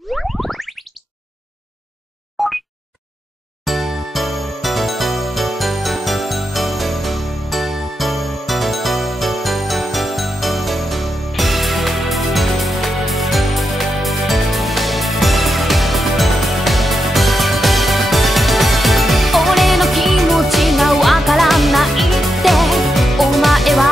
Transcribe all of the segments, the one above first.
you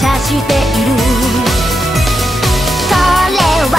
差している。それは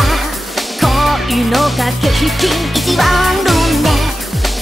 恋の駆け引き一番ルね。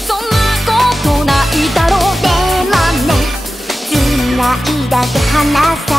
そんなことないだろうでもね。繋いだけ話せ